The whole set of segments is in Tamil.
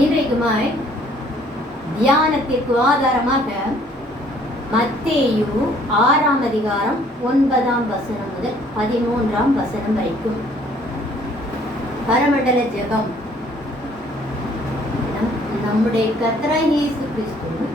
இன்றைக்குமாய் தியானத்திற்கு ஆதாரமாக மத்தேயு ஆறாம் அதிகாரம் ஒன்பதாம் வசனம் முதல் பதிமூன்றாம் வசனம் வரைக்கும். பரமண்டல ஜெபம். நம்- நம்முடைய கர்த்தராய் இயேசு கிறிஸ்து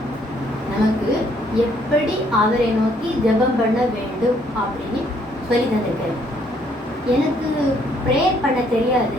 நமக்கு எப்படி அவரை நோக்கி ஜெபம் பண்ண வேண்டும் அப்படின்னு சொல்லி தந்திருக்காரு எனக்கு ப்ரேயர் பண்ண தெரியாது.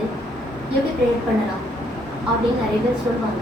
எப்படி ப்ரேயர் பண்ணலாம்? அப்படின்னு நிறைய பேர் சொல்லுவாங்க.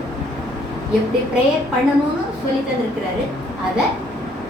எப்படி ப்ரேயர் பண்ணணும்னு சொல்லி தந்திருக்கிறாரு. அதை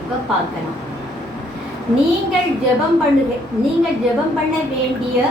இப்போ பார்க்கலாம். நீங்கள் ஜெபம் பண்ணுக நீங்கள் ஜெபம் பண்ண வேண்டிய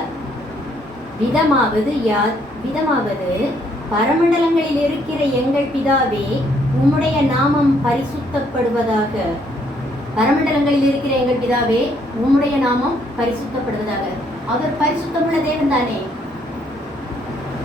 விதமாவது யார் விதமாவது பரமண்டலங்களில் இருக்கிற எங்கள் பிதாவே உம்முடைய நாமம் பரிசுத்தப்படுவதாக. பரமண்டலங்களில் இருக்கிற எங்கள் பிதாவே உம்முடைய நாமம் பரிசுத்தப்படுவதாக. அவர் பரிசுத்தமுள்ள தேவன் தானே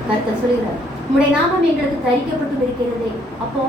கருத்தை சொல்கிறார் உங்களுடைய நாமம் எங்களுக்கு தரிக்கப்பட்டு இருக்கிறதே அப்போ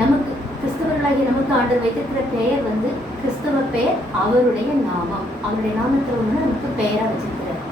நமக்கு கிறிஸ்தவர்களாகிய நமக்கு ஆண்டர் வைத்திருக்கிற பெயர் வந்து கிறிஸ்தவ பெயர் அவருடைய நாமம். அவருடைய நாமத்தில் ஒன்று நமக்கு பெயராக வச்சிருக்கிறார்.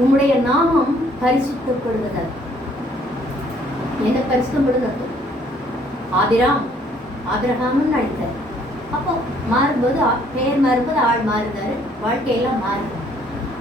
உம்முடைய நாமம் பரிசுத்தப்படுவதாக என்ன பரிசுத்தப்படுவது ஆபிராம். ஆபிரகாம்னு அழைத்தார். அப்போ மாறும்போது பெயர் மாறும்போது ஆள் மாறுதாரு வாழ்க்கையெல்லாம் மாறுது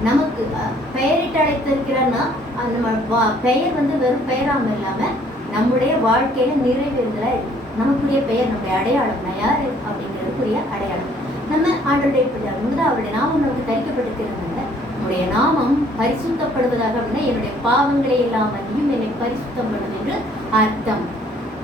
நமக்கு பெயரிட்டு அழைத்திருக்கிறன்னா அந்த நம்ம வா- பெயர் வந்து வெறும் பெயராமல் இல்லாம நம்முடைய வாழ்க்கையில நிறைவேறுதலா இருக்கு. நமக்குரிய பெயர் நம்முடைய அடையாளம் நான் யார்? அப்படிங்கிறதுக்குரிய அடையாளம். நம்ம ஆண்டருடைய பிள்ளைகள் முன்னதாக அவருடைய நாமம் நமக்கு தரிக்கப்பட்டிருக்கிறதுனால உன்னுடைய நாமம் பரிசுத்தப்படுவதாக அப்படின்னா என்னுடைய பாவங்களே இல்லாமலையும் என்னை பரிசுத்தம் பண்ணும் என்று அர்த்தம்.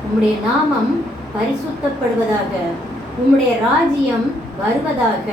உம்முடைய நாமம் பரிசுத்தப்படுவதாக உம்முடைய ராஜ்யம் வருவதாக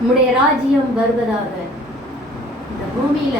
உம்முடைய ராஜ்யம் வருவதாக. இந்த பூமியில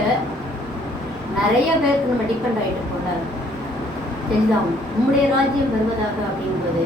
நிறைய பேருக்கு நம்ம டிபெண்ட் ஆகிட்டு போனார் தெரிஞ்சுதான் உம்முடைய ராஜ்யம் வருவதாக அப்படின்போது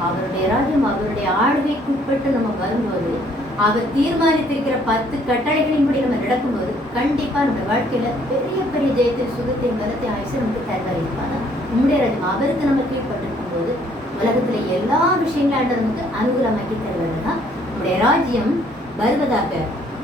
அவருடைய ராஜ்யம் அவருடைய ஆளுகைக்கு உட்பட்டு நம்ம வரும்போது அவர் தீர்மானித்திருக்கிற பத்து கட்டளைகளின்படி நம்ம நடக்கும்போது கண்டிப்பா நம்ம வாழ்க்கையில பெரிய பெரிய ஜெயத்தை சுகத்தை பலத்தை ஆயுசு நமக்கு தயாரிப்பாங்க இருப்பாங்க உம்முடைய ராஜ்யம் அவருக்கு நம்ம கீழ்பட்டிருக்கும் போது உலகத்துல எல்லா விஷயங்களும் நமக்கு அனுகூலமாக்கி தருவதுதான் உம்முடைய ராஜ்யம் வருவதாக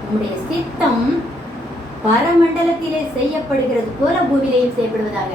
உம்முடைய சித்தம் பரமண்டலத்திலே செய்யப்படுகிறது போல பூமியிலேயும் செய்யப்படுவதாக.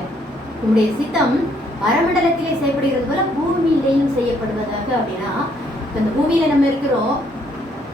உம்முடைய சித்தம் பரமண்டலத்திலே செய்யப்படுகிறது போல பூமியிலேயும் செய்யப்படுவதாக அப்படின்னா இப்போ இந்த பூமியில நம்ம இருக்கிறோம்.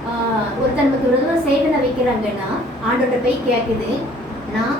ஆஹ் ஒருத்தர் நமக்கு விரோதமா சேவனை வைக்கிறாங்கன்னா ஆண்டோட போய் கேட்குது நான்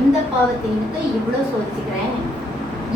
இந்த பாவத்தை எடுத்து இவ்வளோ சோதிச்சுக்கிறேன்.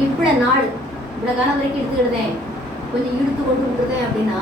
இவ்வளோ நாள் இவ்வளோ காலம் வரைக்கும் எடுத்துக்கிடுதேன் கொஞ்சம் இழுத்து கொண்டு விட்டுருதேன் அப்படின்னா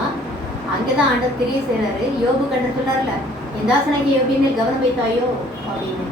அங்கேதான் ஆண்டவர் தெரிய செய்கிறாரு யோபு கண்ணன் சொல்றாருல எந்தாசனாகி யோபின்னு கவனம் வைத்தாயோ? அப்படின்னு.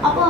அப்போ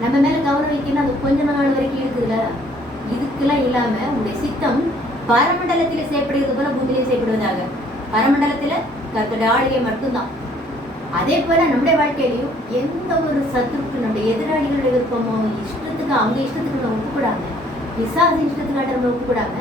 நம்ம மேல கவனம் வைக்கணும் அது கொஞ்ச நாள் வரைக்கும் இருக்குதுல்ல இதுக்கெல்லாம் இல்லாம உங்களுடைய சித்தம் பரமண்டலத்தில் செய்யப்படுகிறது போல பூமியிலே செய்யப்படுவதாக. பரமண்டலத்துல கர்த்தருடைய ஆளுகை மட்டும்தான். அதே போல நம்முடைய வாழ்க்கையிலையும் எந்த ஒரு சத்துருக்கு நம்முடைய எதிராளிகளுடைய விருப்பமோ இஷ்டத்துக்கு அவங்க இஷ்டத்துக்கு நம்ம ஒப்புக்கூடாங்க விசாச இஷ்டத்துக்காட்ட நம்ம ஒப்புக்கூடாங்க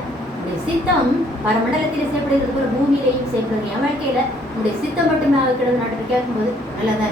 உங்களுடைய சித்தம் பரமண்டலத்தில் செய்யப்படுகிறது. போல பூமியிலையும் செய்யப்படுகிறது. என் வாழ்க்கையில உங்களுடைய சித்தம் மட்டுமே ஆகிறது நாட்டு கேட்கும்போது நல்லதா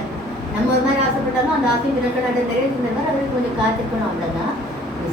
நம்ம ஒரு மாதிரி ஆசைப்பட்டாலும் அந்த ஆசை பிறகு நாட்டு நிறைவேற்றின மாதிரி அவருக்கு கொஞ்சம் காத்திருக்கணும் அவ்வளவுதான்.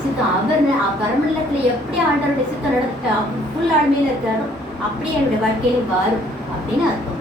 சித்தம் அவர் பரமண்டலத்தில் எப்படி ஆண்டவருடைய சித்தம் நடத்த ஃபுல் ஆழ்மையில இருக்காரோ அப்படியே என்னுடைய வாழ்க்கையிலே வரும் அப்படின்னு அர்த்தம்.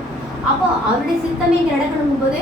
அப்போ அவருடைய சித்தமே இங்கே நடக்கணும் போது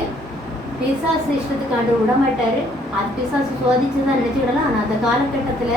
பிசாசு இஷ்டத்துக்கு ஆண்டவர் விட மாட்டாரு அது பிசாசு சோதிச்சுதான் நினைச்சுக்கிடலாம். ஆனால் அந்த காலகட்டத்தில்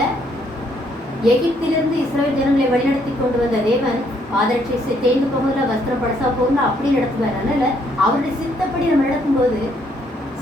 எகிப்திலிருந்து இஸ்ரேல் ஜனங்களை வழிநடத்தி கொண்டு வந்த தேவன் பாதரட்சி செ- தேய்ந்து போகல வஸ்திரம் படசா போகல அப்படி நடத்துவார். அதனால அவருடைய சித்தப்படி நம்ம நடக்கும்போது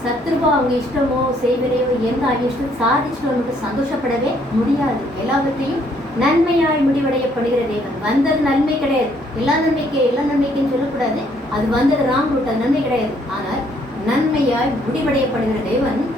சத்ருவா அவங்க இஷ்டமோ செய்வரையோ எந்த அவங்க இஷ்டம் சாதிச்சுட்டு நமக்கு சந்தோஷப்படவே முடியாது. எல்லாவற்றையும் நன்மையாய் முடிவடையப்படுகிற தேவன். வந்தது நன்மை கிடையாது. எல்லா நன்மைக்கு எல்லா நன்மைக்குன்னு சொல்லக்கூடாது. அது வந்தது ராங் ரூட் அது நன்மை கிடையாது. ஆனால் நன்மையாய் முடிவடையப்படுகிற தேவன்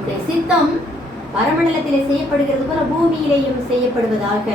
உடைய சித்தம் பரமண்டலத்திலே செய்யப்படுகிறது போல பூமியிலேயும் செய்யப்படுவதாக.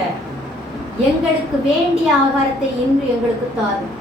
எங்களுக்கு வேண்டிய ஆகாரத்தை இன்று எங்களுக்கு தாரும்.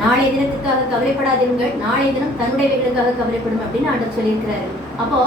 நாளைய தினத்துக்காக கவலைப்படாதிருங்கள். நாளைய தினம் தன்னுடையவைகளுக்காக கவலைப்படும் அப்படின்னு ஆண்டவர் சொல்லியிருக்கிறாரு. அப்போ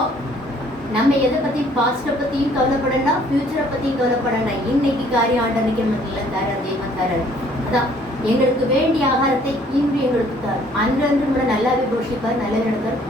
நம்ம எதை பத்தி பாஸ்டை பத்தியும் கவலைப்படண்டா ஃபியூச்சரை பத்தியும் கவலைப்படண்டா? இன்னைக்கு காரியம் ஆண்டவனுக்கு நமக்கு இல்லை தரார் தெய்வம் தரார் அதான் எங்களுக்கு வேண்டிய ஆகாரத்தை இன்று எங்களுக்கு தார் அன்றன்று கூட நல்லாவே போஷிப்பார் நல்ல நடத்தார்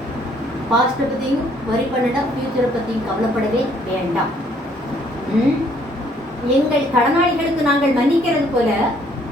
பாஸ்ட்டை பற்றியும் வரி பண்ணடா ஃபியூச்சரை பற்றியும் கவலைப்படவே வேண்டாம். எங்கள் கடனாளிகளுக்கு நாங்கள் மன்னிக்கிறது போல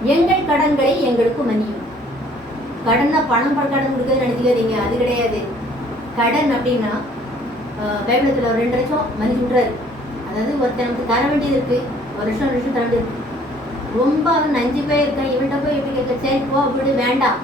எங்கள் கடன்களை எங்களுக்கு மன்னியும். கடனை பணம் ப- கடன் கொடுக்குறது நினைச்சுக்காதீங்க அது கிடையாது. கடன் அப்படின்னா ஆஹ், ஒரு ரெண்டு லட்சம் மன்னிச்சு விட்றாரு அதாவது ஒருத்தனுக்கு நமக்கு தர வேண்டியது இருக்குது ஒரு வருஷம் ஒரு வருஷம் தர வேண்டியது ரொம்ப அவன் நஞ்சு போய் இருக்கான் இவன்கிட்ட போய் எப்படி கேட்க சரி போ விடு வேண்டாம்.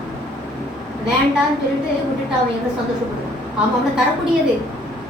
வேண்டாம்னு சொல்லிட்டு விட்டுட்டு அவன் எவ்வளோ சந்தோஷப்படுவான் அவன் அவனை தரக்கூடியது.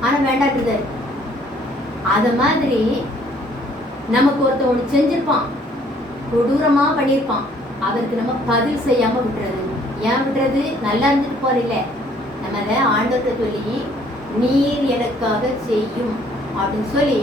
ஆனால் வேண்டாட்டுதாரு அது மாதிரி நமக்கு ஒருத்தன் ஒன்று செஞ்சிருப்பான். கொடூரமாக பண்ணியிருப்பான் அவருக்கு நம்ம பதில் செய்யாமல் விட்டுறது. ஏன் விட்டுறது? நல்லா இருந்துட்டு இல்லை. நம்ம அதை ஆண்டத்தை சொல்லி நீர் எனக்காக செய்யும். அப்படின்னு சொல்லி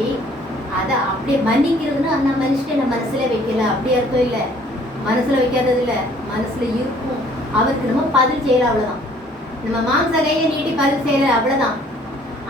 அதை அப்படியே மன்னிக்கிறதுன்னா அந்த மனுஷனை நம்ம மனசில் வைக்கல. அப்படியே அர்த்தம் இல்லை. மனசில் வைக்காதது இல்லை. மனசில் இருக்கும். அவருக்கு நம்ம பதில் செய்யல அவ்வளவுதான். நம்ம மாம்ச கையை நீட்டி பதில் செய்யல அவ்வளவுதான்.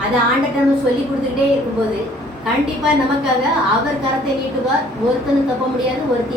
அதை ஆண்டட்ட நம்ம சொல்லி கொடுத்துக்கிட்டே இருக்கும்போது கண்டிப்பா நமக்காக அவர் கரத்தை நீட்டுவார் ஒருத்தனும் தப்ப முடியாது ஒருத்தி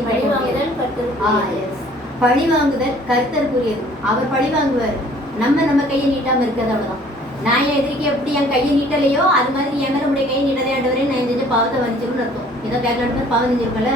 பழி வாங்குதல் கர்த்தருக்குரியது. அவர் பழி வாங்குவார் நம்ம நம்ம கையை நீட்டாம இருக்கிறது அவ்வளவுதான். நான் என் எதிரிக்கு எப்படி என் கையை நீட்டலையோ அது மாதிரி என் மேல உடைய கையை நீட்டதே ஆண்டவரே நான் செஞ்ச பாவத்தை வஞ்சிரும்னு அர்த்தம். ஏதோ மாதிரி பாவம் செஞ்சிருக்கல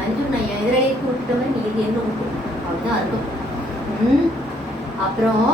வஞ்சிரும் நான் என் எதிராளிக்கு விட்டுட்ட மாதிரி நீ இது என்ன விட்டு அப்படிதான் அர்த்தம். அப்புறம்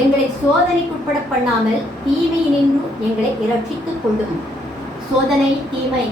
எங்களை சோதனைக்குட்பட பண்ணாமல் தீமையினின்றும் எங்களை இரட்சித்துக் கொள்ளும். சோதனை தீமை.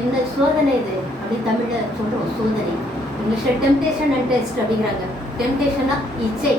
என்ன சோதனை இது? அப்படி தமிழ்ல சொல்றோம் சோதனை. இங்கிலீஷ்ல டெம்டேஷன் அண்ட் டெஸ்ட் அப்படிங்கிறாங்க. டெம்டேஷனா இச்சை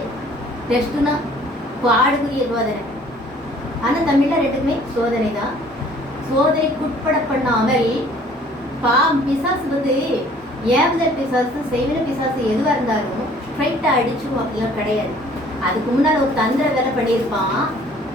டெஸ்ட்னா பாடுகுரிய சோதனை ஆனால் தமிழ்ல ரெண்டுக்குமே சோதனை தான் சோதனைக்குட்பட பண்ணாமல் பாம் பிசாசு வந்து ஏவுதல் பிசாசு செய்வின பிசாசு எதுவாக இருந்தாலும் ஸ்ட்ரைட்டா அடிச்சும் அப்படிலாம் கிடையாது. அதுக்கு முன்னாடி ஒரு தந்திர வேலை பண்ணியிருப்பான்.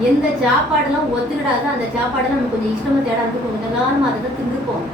எந்த சாப்பாடெல்லாம் ஒத்துக்கிடாது அந்த சாப்பாடெல்லாம் நமக்கு கொஞ்சம் இஷ்டமாக தேட இருந்து கொஞ்சம் காலமாக அதை தான் தின்னுப்போம்.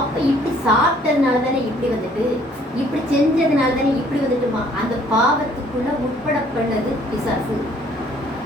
அப்ப இப்படி சாப்பிட்டதுனால தானே இப்படி வந்துட்டு இப்படி செஞ்சதுனால தானே இப்படி வந்துட்டுமா? அந்த பாவத்துக்குள்ள உட்பட பண்ணது பிசாசு.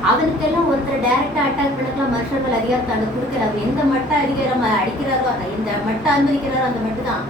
அவனுக்கெல்லாம் ஒருத்தர் டைரக்டா அட்டாக் பண்ணக்கெல்லாம் மனுஷர்கள் அதிகாரத்தை அந்த கொடுக்கல. அவர் எந்த மட்டம் அதிகாரம் அடிக்கிறாரோ எந்த மட்டம் அனுமதிக்கிறாரோ அந்த மட்டும் தான்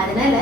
அதனால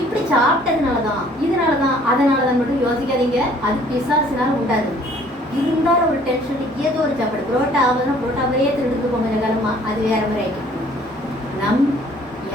இப்படி சாப்பிட்டதுனால தான் இதனால தான் அதனால தான் மட்டும் யோசிக்காதீங்க. அது பிசாசுனால உண்டாது இருந்தாலும் ஒரு டென்ஷன் ஏதோ ஒரு சாப்பாடு புரோட்டா ஆகுதுன்னா புரோட்டாவே திருடுத்து கொஞ்சம் கொஞ்ச காலமா அது வேற மாதிரி ஆயிடும். நம்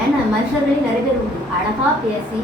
ஏன்னா மனுஷர்களே நிறைய பேர் உண்டு. அழகாக பேசி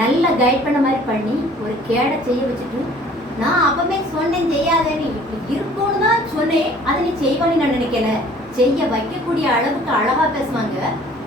நல்ல கைட் பண்ண மாதிரி பண்ணி ஒரு கேடை செய்ய வச்சுட்டு நான் அப்பவே சொன்னேன் செய்யாதேன்னு இப்படி இருக்கும்னு தான் சொன்னேன். அதை நீ செய்வானு நான் நினைக்கல. செய்ய வைக்கக்கூடிய அளவுக்கு அழகா பேசுவாங்க.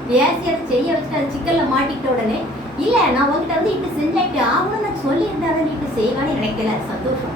பேசி அதை செய்ய வச்சுட்டு அது சிக்கல்ல மாட்டிக்கிட்ட உடனே இல்ல நான் உங்ககிட்ட வந்து இப்படி செஞ்சாட்டு ஆகணும் நான் சொல்லியிருந்தா நீ இப்படி செய்வான்னு நினைக்கல சந்தோஷம்.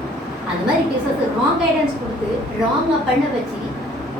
அந்த மாதிரி பிசஸ் ராங் கைடன்ஸ் கொடுத்து ராங்கா பண்ண வச்சு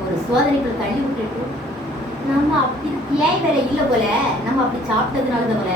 ஒரு சோதனைக்குள்ள தள்ளி விட்டுட்டு நம்ம அப்படி ஏன் வேலை இல்லை போல? நம்ம அப்படி சாப்பிட்டதுனால தான் போல?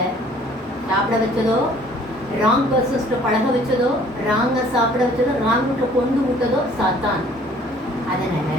சாப்பிட வச்சதோ ராங் பர்சன்ஸ்ட பழக வச்சதோ ராங்கா சாப்பிட வச்சதோ ராங் ரூட்ல கொண்டு விட்டதோ சாத்தான். அதனால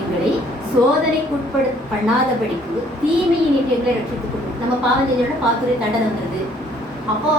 எங்களை சோதனைக்குட்படு பண்ணாதபடிக்கு தீமையின் எங்களை ரட்சித்துக் கொள்ளும். நம்ம பாவம் செஞ்சோட பாத்துரை தண்டனை வந்துருது. அப்போ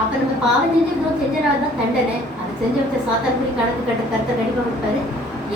அப்ப நம்ம பாவம் செஞ்சதும் செஞ்சனால தான் தண்டனை. அதை செஞ்ச வச்ச சாத்தான்குடி கணக்கு கட்ட கருத்தை கண்டிப்பாக கொடுப்பாரு.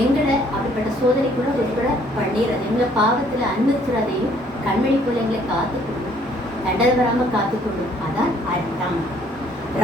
எங்களை அப்படிப்பட்ட சோதனைக்குள்ள உட்பட பண்ணிடுறது எங்களை பாவத்துல அனுமதிச்சிடாதையும் கண்மணி போல எங்களை காத்துக்கொள்ளும் தண்டனை வராம காத்துக்கொள்ளும் அதான் அர்த்தம்.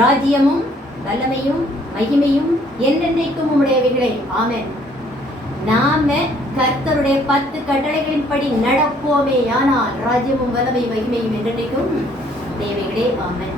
ராஜ்யமும் வல்லமையும் மகிமையும் என்னென்னைக்கும் உடையவைகளே ஆமேன். நாம கர்த்தருடைய பத்து கட்டளைகளின்படி நடப்போமே ஆனால் ராஜ்யமும் வல்லமை மகிமையும் என்றென்னைக்கும் தேவைகளே ஆமென்.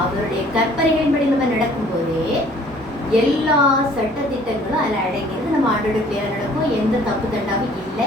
அவருடைய கற்பனைகளின்படி நம்ம நடக்கும்போதே எல்லா சட்ட திட்டங்களும் அதில் அடங்கியது நம்ம ஆண்டோட பேர நடக்கும் எந்த தப்பு தண்டாவும் இல்லை.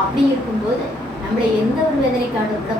அப்படி இருக்கும்போது நம்மளை எந்த ஒரு வேதனைக்காக விட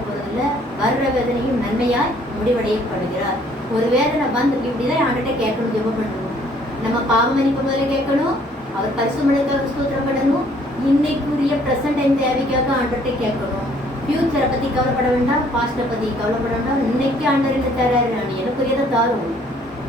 வர்ற வேதனையும் நன்மையாய் முடிவடையப்படுகிறார். ஒரு வேதனை வந்து இப்படிதான் ஆண்டுகிட்ட கேட்கணும் ஜெபம் பண்ணணும். நம்ம பாவம் போதில் கேட்கணும். அவர் பரிசுமடைக்காக ஸ்தோத்திரப்படணும். இன்னைக்குரிய ப்ரெசன்ட் டைம் தேவைக்காக ஆண்டர்கிட்ட கேட்கணும். ஃபியூச்சரை பத்தி கவலைப்பட வேண்டாம் பாஸ்டை பத்தி கவலைப்பட வேண்டாம். இன்னைக்கு ஆண்டர் என்ன தராரு நான் எனக்குரியதை தாரும்.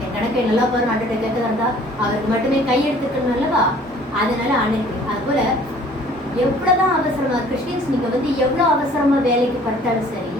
என் கணக்கை நல்லா பாரு ஆண்டுகிட்ட கேட்க இருந்தா அவருக்கு மட்டுமே கையெடுத்துக்கணும் அல்லவா அதனால ஆண்டுக்கு அது போல எவ்வளவுதான் அவசரமா கிறிஸ்டியன்ஸ் நீங்க வந்து எவ்வளவு அவசரமா வேலைக்கு பட்டாலும் சரி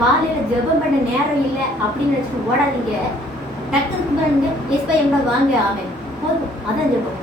காலையில ஜெபம் பண்ண நேரம் இல்லை அப்படின்னு நினைச்சிட்டு ஓடாதீங்க. டக்குனு பாருங்க எஸ் பை கூட வாங்க ஆமென். போதும். அதான் ஜெபம்.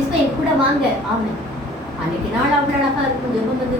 இஸ்பா என் கூட வாங்க ஆமாம் அன்னைக்கு நாள் அவ்வளோ அழகாக இருக்கும் ஜெபம் வந்து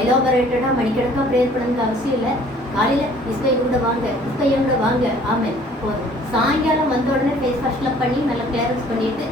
எலோபரேட்டடாக மணிக்கணக்காக ப்ரேயர் பண்ணதுக்கு அவசியம் இல்லை. காலையில் இஸ்பா கூட வாங்க இஸ்பா கூட வாங்க ஆமாம் போதும். சாயங்காலம் வந்த உடனே ஃபேஸ் வாஷ்லாம் பண்ணி நல்லா கிளியரன்ஸ் பண்ணிட்டு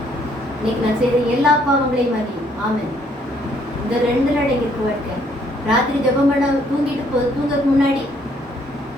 இன்னைக்கு நான் செய்த எல்லா பாவங்களையும் மாதிரி ஆமாம் இந்த ரெண்டு நடைக்கு வாழ்க்கை. ராத்திரி ஜெபம் பண்ண தூங்கிட்டு போ தூங்கறதுக்கு முன்னாடி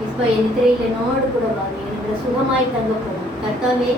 இப்போ என் திரையில் நோடு கூட வாங்க என்கிற சுகமாய் தங்கப்படும் கர்த்தாவே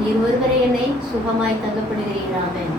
நீர் ஒருவரை என்னை சுகமாய் தங்கப்படுகிறீராமன்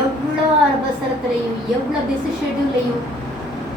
எவ்வளோ அவசரத்துலையும் எவ்வளோ பிஸி ஷெட்யூலையும்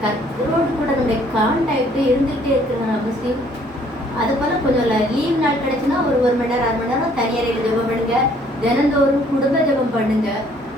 கத்தரோடு கூட நம்முடைய கான்டாக்ட் இருந்துகிட்டே இருக்கிறது அவசியம் அது போல் கொஞ்சம் லீவ் நாள் கிடைச்சுன்னா ஒரு ஒரு மணி நேரம் அரை மணி நேரம் தனியறையில் ஜெபம் பண்ணுங்க. தினந்தோறும் குடும்ப ஜெபம் பண்ணுங்க.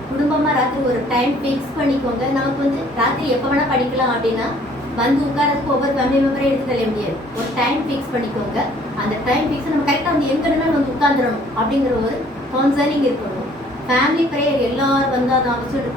குடும்பமாக ராத்திரி ஒரு டைம் ஃபிக்ஸ் பண்ணிக்கோங்க. நமக்கு வந்து ராத்திரி எப்போ வேணால் படிக்கலாம் அப்படின்னா வந்து உட்காரதுக்கு ஒவ்வொரு ஃபேமிலி மெம்பரே எடுத்து தள்ள முடியாது ஒரு டைம் ஃபிக்ஸ் பண்ணிக்கோங்க. அந்த டைம் ஃபிக்ஸ் நம்ம கரெக்டாக வந்து எங்க வேணாலும் வந்து உட்காந்துடணும் அப்படிங்கிற ஒரு கவுன்சலிங் இருக்கணும். ஃபேமிலி ப்ரேயர் எல்லாரும் வந்தால் அதை அவசியம்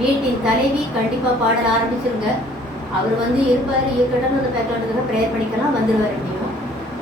வீட்டின் தலைவி கண்டிப்பாக பாடல் ஆரம்பிச்சிருங்க. அவர் வந்து இருப்பார் இருக்கட்டும் அந்த பேக்ரவுண்டுக்காக ப்ரேயர் பண்ணிக்கலாம் வந்துடுவார் எப்படியும்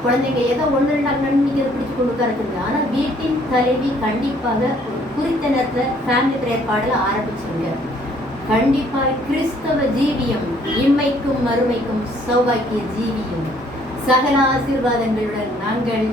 குழந்தைங்க ஏதோ ஒன்று ரெண்டு அண்ணன் நீங்கள் பிடிச்சி கொண்டு உட்காரத்துங்க ஆனால் வீட்டின் தலைவி கண்டிப்பாக ஒரு குறித்த நேரத்தில் ஃபேமிலி ப்ரேயர் பாடலை ஆரம்பிச்சிருங்க. கண்டிப்பாக கிறிஸ்தவ ஜீவியம் இம்மைக்கும் மறுமைக்கும் சௌபாக்கிய ஜீவியம். சகல ஆசீர்வாதங்களுடன் நாங்கள்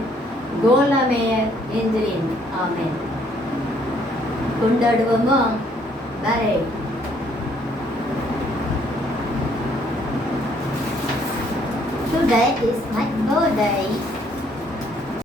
கோலமேயர் என்கிறேன் ஆமேன். கொண்டாடுவோமோ? வரே. Today is my birthday.